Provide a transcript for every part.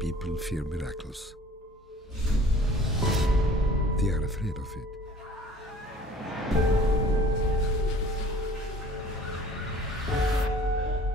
People fear miracles. They are afraid of it.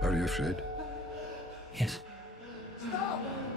Are you afraid? Yes.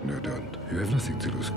No, don't. You have nothing to lose.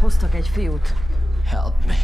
Hoztak egy fiút. Help me.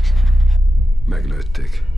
Meglőtték.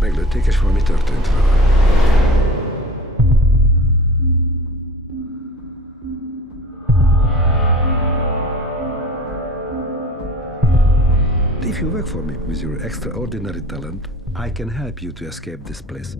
Meglőtték, és valami történt vele. If you work for me with your extraordinary talent, I can help you to escape this place.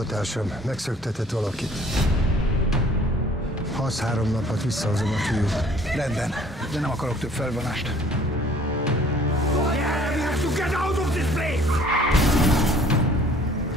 Munkatársam, megszöktetett valakit. Ha az három napot visszahozom a fiút. Rendben, de nem akarok több felvonást.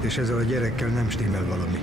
És ezzel a gyerekkel nem stimmel valami.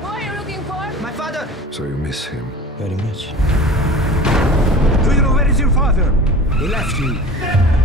Who are you looking for? My father! So you miss him. Very much. Do you know where is your father? He left you.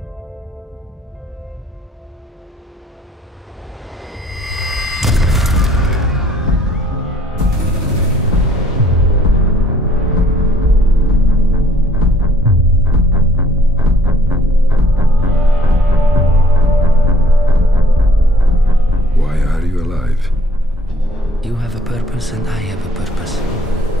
You have a purpose and I have a purpose.